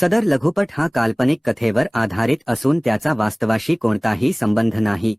सदर लघुपट हा काल्पनिक कथेवर आधारित असून त्याचा वास्तवाशी कोणताही संबंध नाही.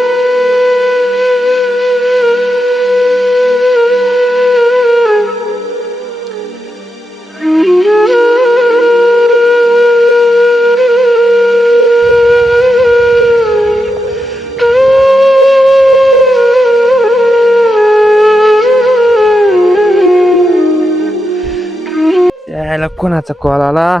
यायला कोणाचा कॉल आला?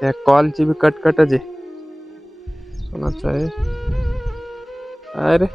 त्या कॉलची बी कटकटच आहे. कोणाचा आहे? अरे.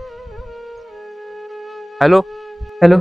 हॅलो. हॅलो.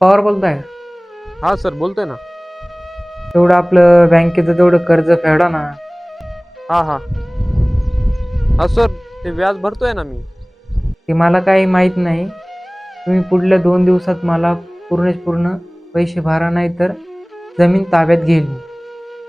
पवार बोलताय? हा सर बोलतोय ना. तेवढं आपलं बँकेचं तेवढं कर्ज फेडा ना. हा हा. हा सर ते व्याज भरतोय ना मी. ते मला काही माहीत नाही. तुम्ही पुढल्या दोन दिवसात मला पूर्णच पूर्ण पैसे भरा नाही तर जमीन ताब्यात घेईल. मी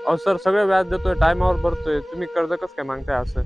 अहो सर सगळे व्याज देतोय टायमावर भरतोय. तुम्ही कर्ज कसं काय मागताय असं?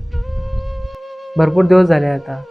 भरपूर दिवस झाले आता.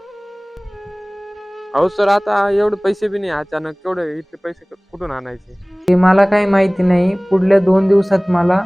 अहो सर आता एवढे पैसे बी नाही अचानक केवढे इतके पैसे क- कुठून आणायचे? ते मला काही माहिती नाही. पुढल्या दोन दिवसात मला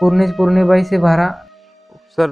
पूर्णच पूर्ण पैसे भरा. सर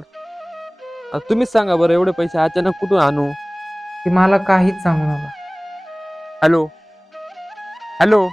तुम्हीच सांगा बरं एवढे पैसे अचानक कुठून आणू? ते मला काहीच सांगू नका. हॅलो? हॅलो?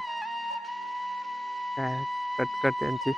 काय? कटकट त्यांची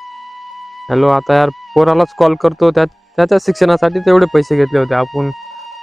हॅलो आता यार पोरालाच कॉल करतो. त्या त्याच्या शिक्षणासाठी तेवढे पैसे घेतले होते आपण.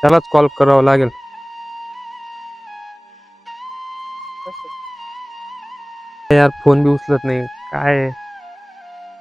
त्यालाच कॉल करावं लागेल. यार फोन बी उचलत नाही. काय?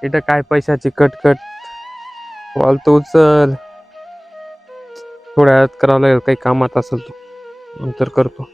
इथं काय पैशाची कटकट? कॉल तर उचल. थोड्या वेळात करावं लागेल. काही कामात असेल तो नंतर करतो.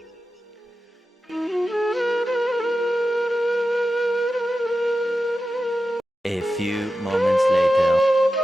A few moments later.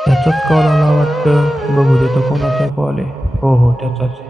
त्याचाच कॉल आला वाटतं. बघू दे तो कोणाचा कॉल आहे. हो हो त्याचाच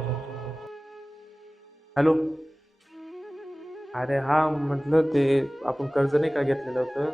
हॅलो अरे हा म्हटलं ते आपण कर्ज नाही का घेतलेलं होतं?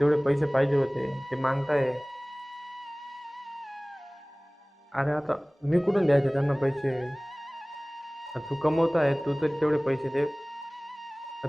तेवढे पैसे पाहिजे होते ते मागताय. अरे आता मी कुठून द्यायचे त्यांना पैसे? तू कमवत आहे तू तरी तेवढे पैसे दे.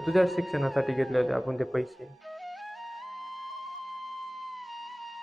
तुझ्या शिक्षणासाठी घेतले होते आपण ते पैसे.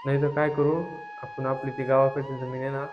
नाही तर काय करू? आपण आपली ती गावाकडची जमीन आहे ना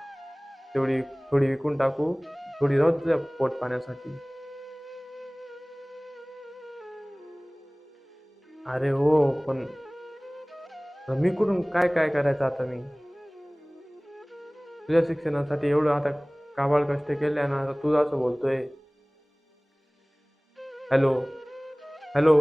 तेवढी थोडी विकून टाकू. थोडी राहू तुझ्या पोट पाण्यासाठी. अरे हो पण मी कुठून काय काय करायचं आता मी? तुझ्या शिक्षणासाठी एवढं आता काबाळ कष्ट केले ना आता तू असं बोलतोय. Hello hello.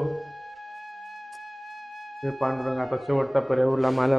हे पांडुरंग आता शेवटचा पर्याय उरला मला.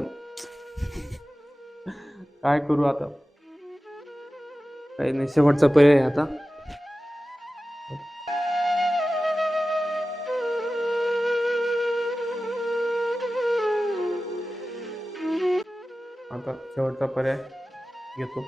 काय करू आता? काही नाही शेवटचा पर्याय आता. आता शेवटचा पर्याय घेतो.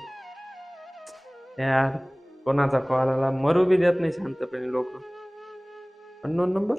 यार कोणाचा कॉल आला? मरू बी देत नाही शांतपणे लोक. अननोन नंबर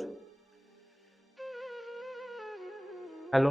हॅलो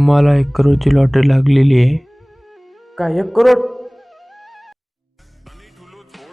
तुम्हाला एक करोडची लॉटरी लागलेली आहे काय एक करोड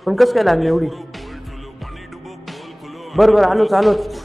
पण कस काय लागली एवढी बर बर आलोच आलोच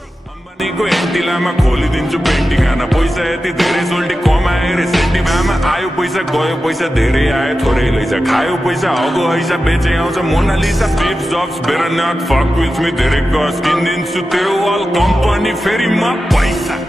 te dere soldi coma é recente Mama aio poisa goio poisa dere aio thore leisa Khaio poisa algo aisa beche aunsa Mona Lisa Steve Jobs better not fuck with me Dere go skin into teu all company Feri ma paisa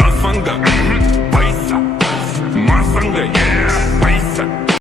Dalfanga